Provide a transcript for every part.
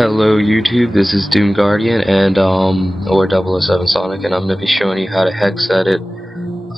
Hello YouTube, this is Doom Guardian and um or 007 Sonic and I'm gonna be showing you how to hex edit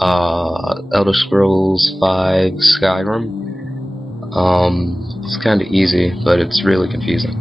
uh Elder Scrolls 5 Skyrim. Um it's kinda easy, but it's really confusing.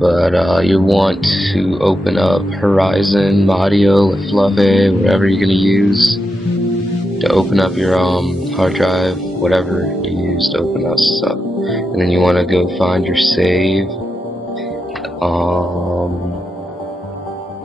But uh you want to open up Horizon, Modio, Fluffy, whatever you're gonna use to open up your um hard drive, whatever you use to open up stuff. And then you wanna go find your save um,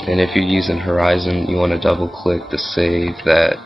and if you're using Horizon, you want to double click the save that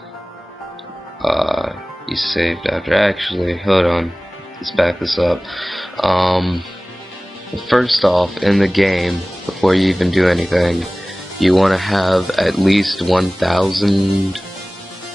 uh, you saved after. Actually, hold on, let's back this up. Um, first off, in the game, before you even do anything, you want to have at least 1,000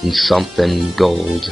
and something gold,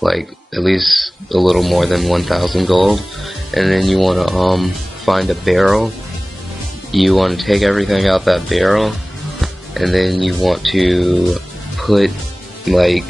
like at least a little more than 1,000 gold, and then you want to um find a barrel you want to take everything out that barrel and then you want to put like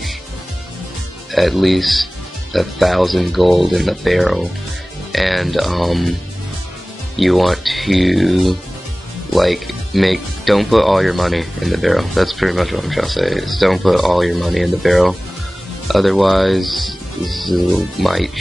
at least a thousand gold in the barrel. And um, you want to like make don't put all your money in the barrel. That's pretty much what I'm trying to say is don't put all your money in the barrel. Otherwise it might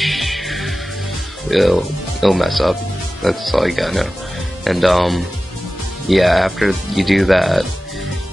it'll, it'll mess up. That's all you gotta know and um, yeah, after you do that,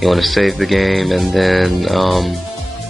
you want to save the game and then um,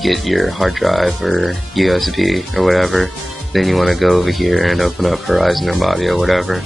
get your hard drive or USB or whatever. Then you want to go over here and open up Horizon or Modio or whatever.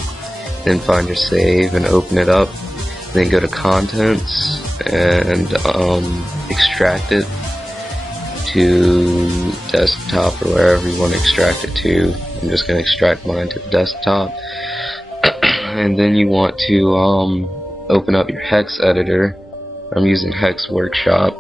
Then find your save and open it up. Then go to Contents and um, extract it to desktop or wherever you want to extract it to. I'm just going to extract mine to the desktop and then you want to um, open up your hex editor. I'm using hex workshop.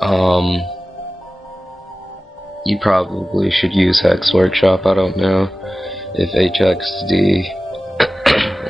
Um, you probably should use hex workshop. I don't know if HXD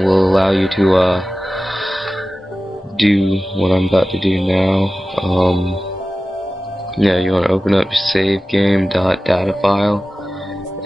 will allow you to uh, do what I'm about to do now. Um, yeah you want to open up save game dot data file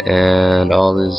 and all this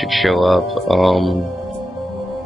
should show up. Um,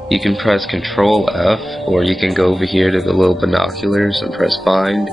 you can press Control F, or you can go over here to the little binoculars and press Find.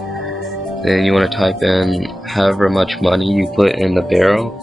Then you want to type in however much money you put in the barrel.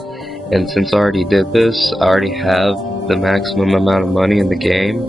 And since I already did this, I already have the maximum amount of money in the game.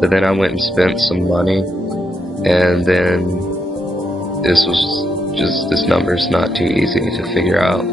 But then I went and spent some money, and then this was just this number is not too easy to figure out.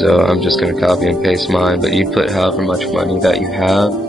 So I'm just gonna copy and paste mine. But you put however much money that you have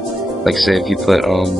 like say if you put um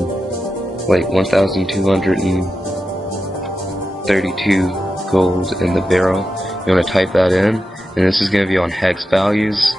like 1232 gold in the barrel you want to type that in and this is going to be on hex values.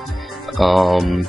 Um,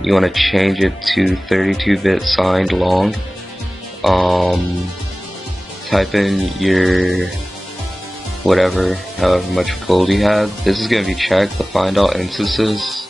you want to change it to 32-bit signed long. Um, type in your whatever however much gold you have. This is going to be checked to find all instances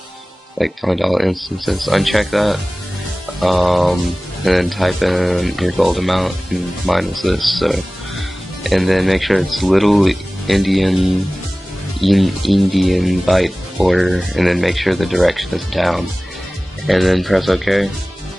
like find all instances. Uncheck that um, and then type in your gold amount and minus this. So, and then make sure it's little endian in, endian byte order, and then make sure the direction is down, and then press OK,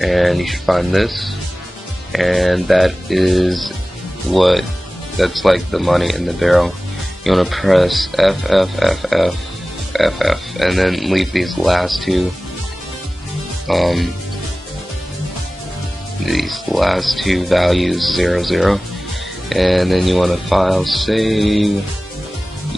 and you should find this, and that is what that's like the money in the barrel. You want to press F F F F F F, and then leave these last two um, these last two values 0, 0. And then you want to file save.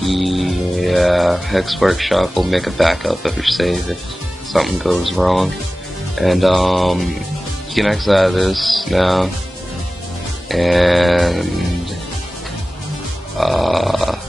Yeah, Hex Workshop will make a backup of your save if something goes wrong. And um, you can exit out of this now. And uh,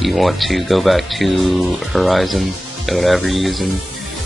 you want to go back to Horizon or whatever you're using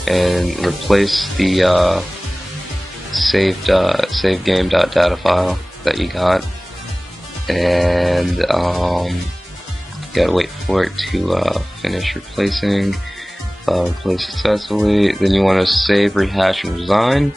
and replace the uh, saved uh, save game data file that you got, and um, you gotta wait for it to uh, finish replacing. Uh, replace successfully. Then you want to save, rehash, and resign.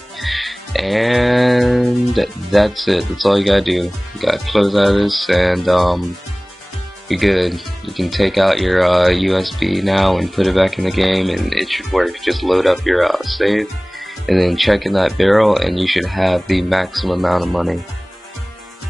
And that's it. That's all you gotta do. You gotta close out of this, and um, you're good. You can take out your uh, USB now and put it back in the game, and it should work. Just load up your uh, save and then check in that barrel and you should have the maximum amount of money.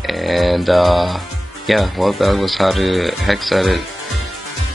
And uh, yeah well that was how to hex edit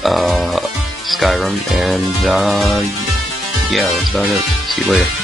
uh, Skyrim and uh, yeah that's about it. See you later